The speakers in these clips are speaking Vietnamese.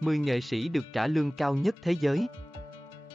10 nghệ sĩ được trả lương cao nhất thế giới.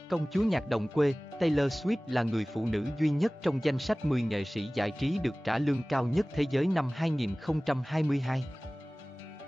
Công chúa nhạc đồng quê, Taylor Swift là người phụ nữ duy nhất trong danh sách 10 nghệ sĩ giải trí được trả lương cao nhất thế giới năm 2022.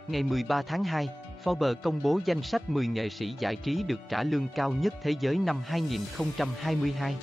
Ngày 13 tháng 2, Forbes công bố danh sách 10 nghệ sĩ giải trí được trả lương cao nhất thế giới năm 2022.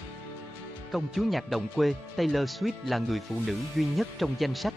Công chúa nhạc đồng quê, Taylor Swift là người phụ nữ duy nhất trong danh sách.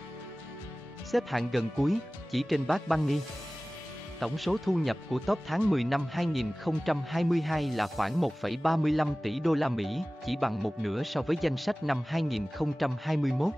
Xếp hạng gần cuối, chỉ trên bác Bunny. Tổng số thu nhập của top tháng 10 năm 2022 là khoảng 1,35 tỷ đô la Mỹ, chỉ bằng một nửa so với danh sách năm 2021.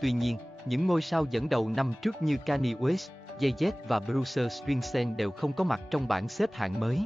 Tuy nhiên, những ngôi sao dẫn đầu năm trước như Kanye West, Jay-Z và Bruce Springsteen đều không có mặt trong bảng xếp hạng mới.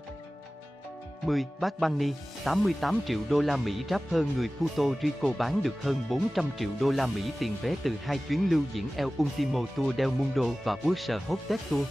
10. Bad Bunny, 88 triệu đô la Mỹ rapper người Puerto Rico bán được hơn 400 triệu đô la Mỹ tiền vé từ hai chuyến lưu diễn El Ultimo Tour del Mundo và World Hosted Tour.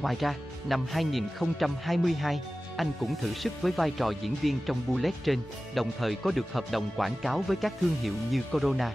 Ngoài ra, năm 2022, anh cũng thử sức với vai trò diễn viên trong Bullet Train, đồng thời có được hợp đồng quảng cáo với các thương hiệu như Corona,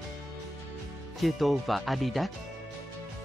Cheto và Adidas.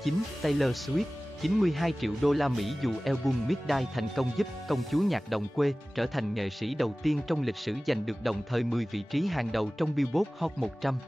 9. Taylor Swift 92 triệu đô la Mỹ dù album Midnight thành công giúp công chúa nhạc đồng quê trở thành nghệ sĩ đầu tiên trong lịch sử giành được đồng thời 10 vị trí hàng đầu trong Billboard Hot 100.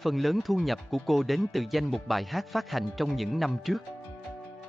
Phần lớn thu nhập của cô đến từ danh mục bài hát phát hành trong những năm trước.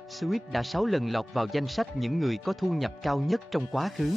Swift đã 6 lần lọt vào danh sách những người có thu nhập cao nhất trong quá khứ.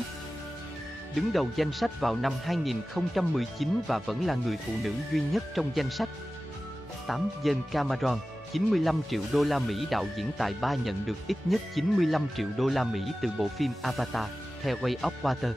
Đứng đầu danh sách vào năm 2019 và vẫn là người phụ nữ duy nhất trong danh sách. 8. Jen Cameron 95 triệu đô la Mỹ đạo diễn tài ba nhận được ít nhất 95 triệu đô la Mỹ từ bộ phim Avatar, theo Way of Water.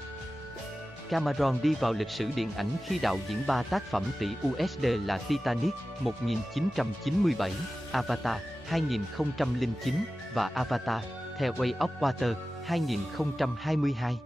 Cameron đi vào lịch sử điện ảnh khi đạo diễn ba tác phẩm tỷ USD là Titanic 1997, Avatar 2009 và Avatar, the Way of Water 2022.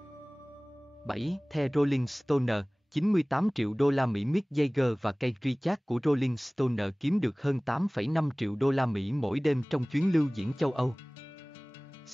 7. The Rolling Stone 98 triệu đô la Mỹ Mick Jagger và Keith Richards của Rolling Stone kiếm được hơn 8,5 triệu đô la Mỹ mỗi đêm trong chuyến lưu diễn châu Âu.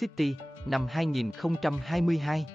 City, năm 2022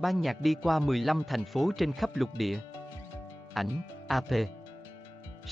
Ban nhạc đi qua 15 thành phố trên khắp lục địa. Ảnh, AP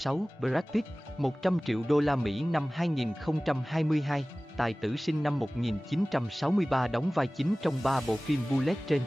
6. Brad Pitt, 100 triệu đô la Mỹ năm 2022, tài tử sinh năm 1963 đóng vai chính trong ba bộ phim Bullet Train,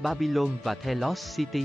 Babylon và The Lost City.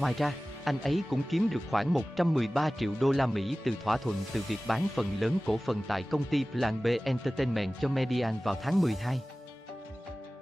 Ngoài ra, anh ấy cũng kiếm được khoảng 113 triệu đô la Mỹ từ thỏa thuận từ việc bán phần lớn cổ phần tại công ty Plan B Entertainment cho Median vào tháng 12.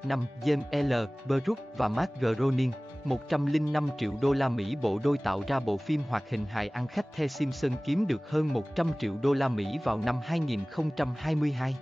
5. James L. Brooks và Mark Groening, 105 triệu đô la Mỹ bộ đôi tạo ra bộ phim hoạt hình hài ăn khách The Simpson kiếm được hơn 100 triệu đô la Mỹ vào năm 2022.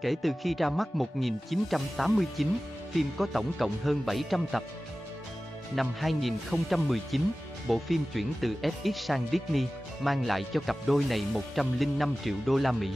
Kể từ khi ra mắt 1989, phim có tổng cộng hơn 700 tập. Năm 2019, bộ phim chuyển từ FX sang Disney, mang lại cho cặp đôi này 105 triệu đô la Mỹ.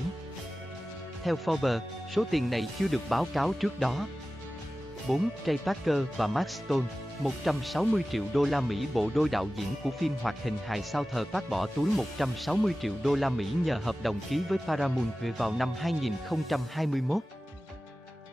Theo Forbes, số tiền này chưa được báo cáo trước đó. 4. Trey Parker và Max Stone, 160 triệu đô la Mỹ bộ đôi đạo diễn của phim hoạt hình hài sao thờ phát bỏ túi 160 triệu đô la Mỹ nhờ hợp đồng ký với Paramount vào năm 2021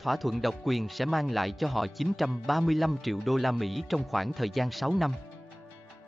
thỏa thuận độc quyền sẽ mang lại cho họ 935 triệu đô la Mỹ trong khoảng thời gian 6 năm.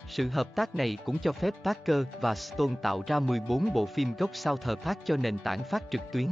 Sự hợp tác này cũng cho phép Parker và Stone tạo ra 14 bộ phim gốc sao thờ phát cho nền tảng phát trực tuyến.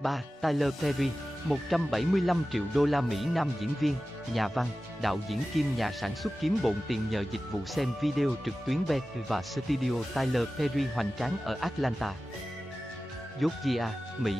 3. Tyler Perry, 175 triệu đô la Mỹ nam diễn viên, nhà văn, đạo diễn kim nhà sản xuất kiếm bộn tiền nhờ dịch vụ xem video trực tuyến Bet và Studio Tyler Perry hoành tráng ở Atlanta. Georgia, Mỹ,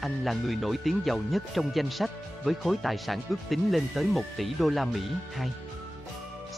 anh là người nổi tiếng giàu nhất trong danh sách, với khối tài sản ước tính lên tới 1 tỷ đô la Mỹ. 2.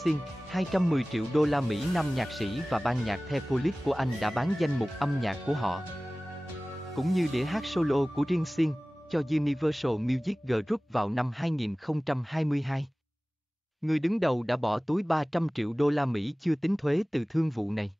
Sin, 210 triệu đô la Mỹ năm nhạc sĩ và ban nhạc The Police của anh đã bán danh mục âm nhạc của họ. Cũng như đĩa hát solo của riêng Sin, cho Universal Music Group vào năm 2022. Người đứng đầu đã bỏ túi 300 triệu đô la Mỹ chưa tính thuế từ thương vụ này.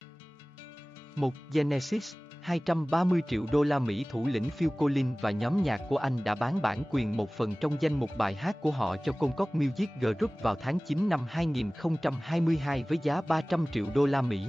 1. Genesis 230 triệu đô la Mỹ thủ lĩnh Phil Collins và nhóm nhạc của anh đã bán bản quyền một phần trong danh mục bài hát của họ cho Concord Music Group vào tháng 9 năm 2022 với giá 300 triệu đô la Mỹ.